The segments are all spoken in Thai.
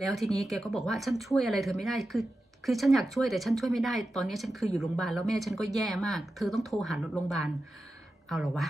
แล้วทีนี้แกก็บอกว่าฉันช่วยอะไรเธอไม่ได้คือคือฉันอยากช่วยแต่ฉันช่วยไม่ได้ตอนนี้ฉันคืออยู่โรงพยาบาลแล้วแม่ฉันก็แย่มาก เธอต้องโทรหารถโรงพยาบาลเอาหรอวะ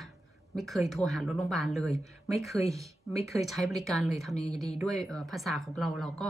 ไม่เคยโทรหารถโรงพยาบาลเลย ไม่เคยไม่เคยใช้บริการเลยทำยังไงดีด้วยภาษาของเราเราก็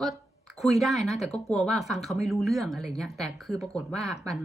ก็คุยได้นะ แต่ก็กลัวว่าฟังเขาไม่รู้เรื่องอะไรเงี้ยแต่คือปรากฏว่ามัน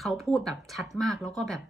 เขาพูดแบบชัดมากแล้วก็แบบ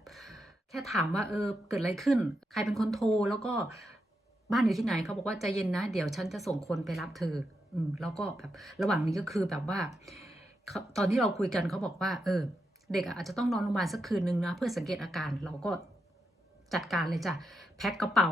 แค่ถามว่าเออเกิดอะไรขึ้น ใครเป็นคนโทรแล้วก็ บ้านอยู่ที่ไหนเขาบอกว่าใจเย็นนะ เดี๋ยวฉันจะส่งคนไปรับเธอ อืมแล้วก็แบบระหว่างนี้ก็คือแบบว่าตอนที่เราคุยกันเขาบอกว่า เออ เด็กอาจจะต้องนอนโรงพยาบาลสักคืนนึงนะเพื่อสังเกตอาการเราก็จัดการเลยจ้ะแพ็คกระเป๋า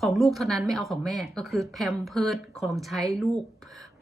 ของลูกเท่านั้นไม่เอาของแม่ก็คือแพมเพิร์ดของใช้ลูก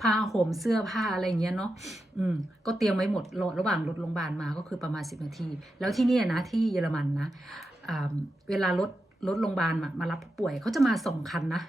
ผ้าห่มเสื้อผ้าอะไรเงี้ยเนาะอืมก็เตรียมไว้หมดรอระหว่างรถโรงพยาบาลมาก็คือประมาณ 10 นาที แล้วที่นี่นะที่เยอรมันนะเวลารถ รถโรงพยาบาลมามารับผู้ป่วยเขาจะมาสองคันนะ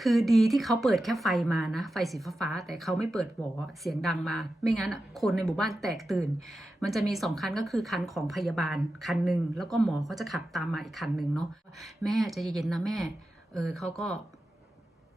คือดีที่เขาเปิดแค่ไฟมานะ ไฟสีฟ้าแต่เขาไม่เปิดหวอเสียงดังมา ไม่งั้นคนในหมู่บ้านแตกตื่น มันจะมีสองคันก็คือคันของพยาบาลคันหนึ่งแล้วก็หมอเขาจะขับตามมาอีกคันหนึ่งเนาะแม่จะเย็นๆนะแม่เออเขาก็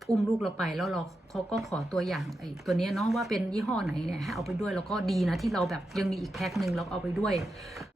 อุ้มลูกเราไปแล้วเราเขาก็ขอตัวอย่างไอ้ตัวเนี้ยเนาะว่าเป็นยี่ห้อไหนเนี่ยให้เอาไปด้วยแล้วก็ดีนะที่เราแบบยังมีอีกแพ็คหนึ่งเราเอาไปด้วย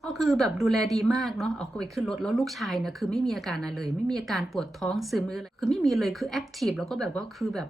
ก็คือแบบดูแลดีมากเนาะเอาไปขึ้นรถแล้วลูกชายเนี่ยคือไม่มีอาการอะไรเลย ไม่มีอาการปวดท้องซึมหรืออะไรคือไม่มีเลยคือแอคทีฟแล้วก็แบบว่าคือแบบ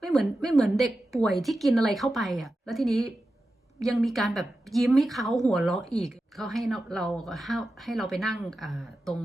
ไม่เหมือนไม่เหมือนเด็กป่วยที่กินอะไรเข้าไปอะ แล้วทีนี้ ยังมีการแบบยิ้มให้เขาหัวเราะอีก เขาให้เราให้ให้เราไปนั่งตรง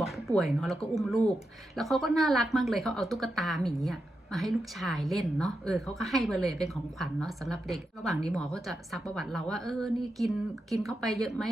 บาะผู้ป่วยเนาะแล้วก็อุ้มลูก แล้วเขาก็น่ารักมากเลยเขาเอาตุ๊กตาหมีอะมาให้ลูกชายเล่นเนาะ เออเขาก็ให้มาเลยเป็นของขวัญเนาะสำหรับเด็ก ระหว่างนี้หมอก็จะซักประวัติเราว่าเออ นี่กินกินเข้าไปเยอะไหม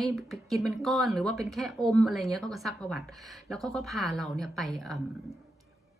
กินเป็นก้อนหรือว่าเป็นแค่อมอะไรเงี้ยเขาก็ซักประวัติ แล้วเขาก็พาเราเนี่ยไปอืม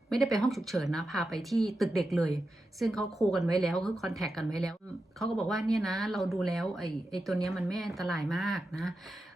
ไม่ได้ไปห้องฉุกเฉินนะพาไปที่ตึกเด็กเลย ซึ่งเขาโคกันไว้แล้วคือคอนแทคกันไว้แล้วเขาก็บอกว่าเนี่ยนะเราดูแล้วไอ้ไอ้ตัวเนี้ยมันไม่อันตรายมากนะ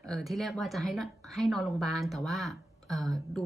เออที่แรกว่าจะให้ให้นอนโรงพยาบาลแต่ว่าเออดู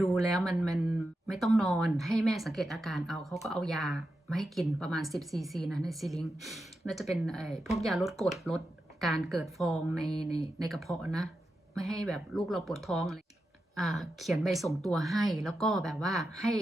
ดูแล้วมันมันไม่ต้องนอนให้แม่สังเกตอาการเอาเขาก็เอายามาให้กินประมาณ 10ซีซีนะในซิลิงน่าจะเป็นไอ้พวกยาลดกรดลดการเกิดฟองในในในกระเพาะนะ ไม่ให้แบบลูกเราปวดท้องอะไร เขียนใบส่งตัวให้ แล้วก็แบบว่าให้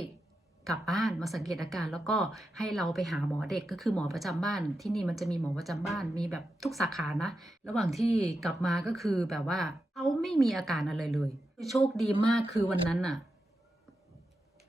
กลับบ้านมาสังเกตอาการ แล้วก็ให้เราไปหาหมอเด็กก็คือหมอประจำบ้าน ที่นี่มันจะมีหมอประจำบ้านมีแบบทุกสาขานะ ระหว่างที่กลับมาก็คือแบบว่าเขาไม่มีอาการอะไรเลยโชคดีมากคือวันนั้นน่ะ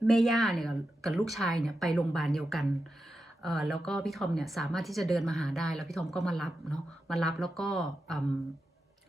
แม่ย่าเนี่ยกับลูกชายเนี่ยไปโรงพยาบาลเดียวกันเออแล้วก็พี่ทอมเนี่ยสามารถที่จะเดินมาหาได้ แล้วพี่ทอมก็มารับเนาะมารับแล้วก็อืม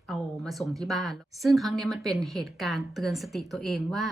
เอามาส่งที่บ้าน ซึ่งครั้งนี้มันเป็นเหตุการณ์เตือนสติตัวเองว่า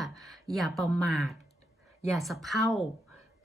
อย่าประมาท อย่าสะเพร่า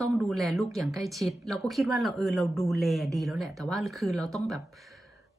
ต้องดูแลลูกอย่างใกล้ชิด เราก็คิดว่าเราเออเราดูแลดีแล้วแหละ แต่ว่าคือเราต้องแบบ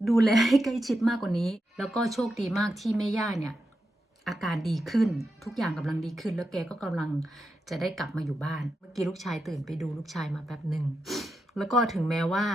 ดูแลให้ใกล้ชิดมากกว่านี้ แล้วก็โชคดีมากที่แม่ย่าเนี่ยอาการดีขึ้นทุกอย่างกำลังดีขึ้น แล้วแกก็กำลังจะได้กลับมาอยู่บ้าน เมื่อกี้ลูกชายตื่นไปดูลูกชายมาแป๊บหนึ่งแล้วก็ถึงแม้ว่า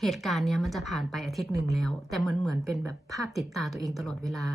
เหตุการณ์เนี้ยมันจะผ่านไปอาทิตย์หนึ่งแล้ว แต่มันเหมือนเป็นแบบภาพติดตาตัวเองตลอดเวลา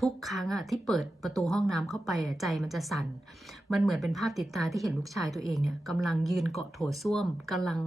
ทุกครั้งอะที่เปิดประตูห้องน้ำเข้าไปอะใจมันจะสั่น มันเหมือนเป็นภาพติดตาที่เห็นลูกชายตัวเองเนี่ยกำลังยืนเกาะโถส้วมกำลัง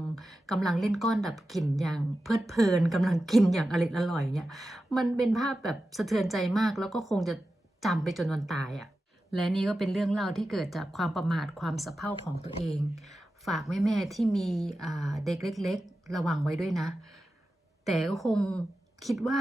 กำลังเล่นก้อนดับกลิ่นอย่างเพลิดเพลินกำลังกินอย่างอร่อยอร่อยเนี่ยมันเป็นภาพแบบสะเทือนใจมากแล้วก็คงจะจำไปจนวันตายอะและนี่ก็เป็นเรื่องเล่าที่เกิดจากความประมาทความสะเพร่าของตัวเอง ฝากแม่ๆที่มีเด็กเล็ก ๆ ระวังไว้ด้วยนะ แต่ก็คงคิดว่า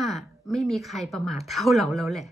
ไม่มีใครประมาทเท่าเราแล้วแหละ